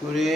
சூரிய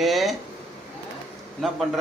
என்ன பண்ணுற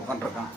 உட்காந்துருக்கான்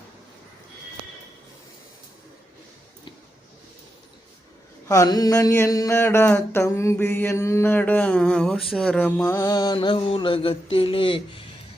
அண்ணன் என்னடா தம்பி என்னடா அவசரமான உலகத்திலே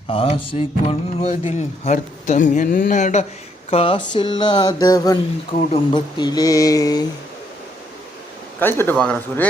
ஆசை கொள்வதில் அர்த்தம் என்னடா காசில்லாதவன் குடும்பத்திலே. கை தொட்டு பார்க்குறேன் சூரிய.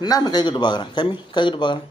என்னன்னு கை தொட்டு பார்க்குறேன். கம்மி கை தொட்டு பார்க்குறேன்.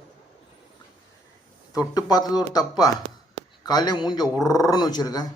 தொட்டு பார்த்தது ஒரு தப்பா? காலையில் மூஞ்ச உருன்னு வச்சுருக்கேன்.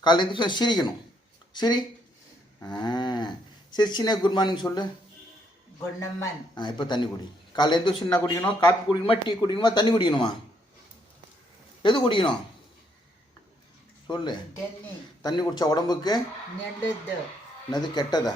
காலையில் எழுந்திரிச்சு சிரிக்கணும். சிரி. ஆ சிரிச்சினே குட் மார்னிங் சொல்லு. பொன்னம்மன். ஆ இப்போ தண்ணி குடி. காலையில் எழுந்திரிச்சு என்ன குடிக்கணும்? காப்பி குடிக்கணுமா? டீ குடிக்கணுமா? தண்ணி குடிக்கணுமா? எது குடிக்கணும்? சொல்லு. தண்ணி. குடிச்சா உடம்புக்கு? என்னது கெட்டதா?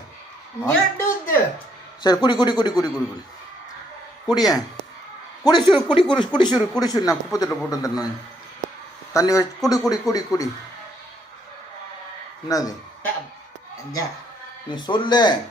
சரி குடி குடி குடி குடி குடி குடி. குடியேன் குடி சுரு குடி குடி குடி சுரு குடி சுரு நான் குப்பை தொட்டில் போட்டு வந்துடணும். தண்ணி வச்சு குடி குடி குடி குடி. என்னது? நீ சொல்லு.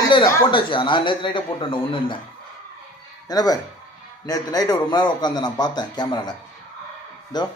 இல்லை இல்லை போட்டாச்சு. நான் நேற்று நைட்டே போட்டேன் ஒன்றும் இல்லை. என்ன பேர்? நேற்று நைட்டு ஒரு மணி நேரம் உட்காந்தேன் நான் பார்த்தேன் கேமராவில் இதோ.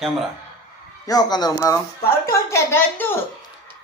கேமரா. ஏன் உட்காந்த ரொம்ப நேரம்?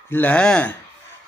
இல்லை.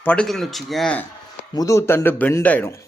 படுக்கலன்னு வச்சுக்கேன். முதுகு தண்டு பெண்ட் ஆகிடும்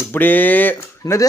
இப்படியே என்னது?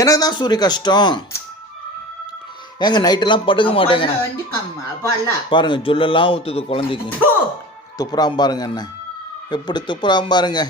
எனக்கு தான் சூரிய கஷ்டம். ஏங்க நைட்டெல்லாம் படுக்க மாட்டேங்க. பாருங்க ஜொல்லெல்லாம் ஊற்றுது குழந்தைக்கு. துப்புறாம பாருங்க என்ன. எப்படி துப்புறாம பாருங்க.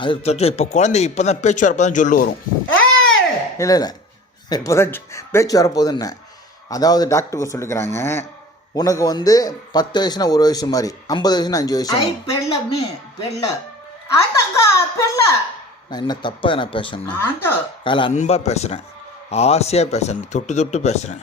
அது தொச்சு இப்போ குழந்தை இப்போ தான் பேச்சு வரப்போ தான் சொல்லு வரும் இல்லை இல்லை. இப்போ தான் பேச்சு வரப்போகுதுன்னு. அதாவது டாக்டருக்கு சொல்லிக்கிறாங்க உனக்கு வந்து பத்து வயசுனா ஒரு வயசு மாதிரி ஐம்பது வயசுனா அஞ்சு வயசு நான் என்ன தப்பாக நான் பேசணும் அந்த காலை அன்பாக பேசுகிறேன் ஆசையாக பேசுகிறேன் தொட்டு தொட்டு பேசுகிறேன்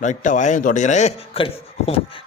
லைட்டாக வாயம் தொடக்கிறேன். கடி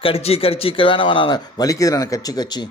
கடிச்சு கடிச்சு வேணாம் வேணாம். வலிக்குது நான் கச்சி கச்சி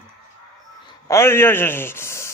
ஐயோ, ஐயோ, ஐயோ. ஆ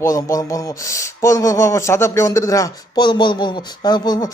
போதும் போதும் போதும். போதும் போதும் போதும் சதை அப்படியே வந்துடுதுடா. போதும் போதும் போதும் போதும்.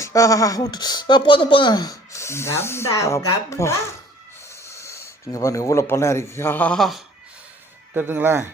போதும் போதும். இங்கே பாருங்க இவ்வளோ பள்ளம் இருக்கு. தெரியுதுங்களேன்.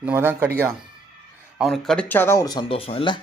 இந்த மாதிரி தான் கடிக்கிறான். அவனுக்கு கடிச்சாதான் ஒரு சந்தோஷம் இல்லை?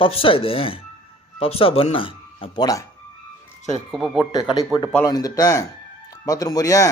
பப்ஸா இது? பப்ஸா பண்ணா? போடா. சரி குப்பை போட்டு கடைக்கு போயிட்டு பாலம் வந்துட்டேன் பாத்ரூம் போறியா?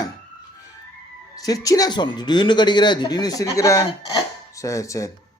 சிரிச்சினே சொன்ன திடீர்னு கடிக்கிற திடீர்னு சிரிக்கிற. சரி சரி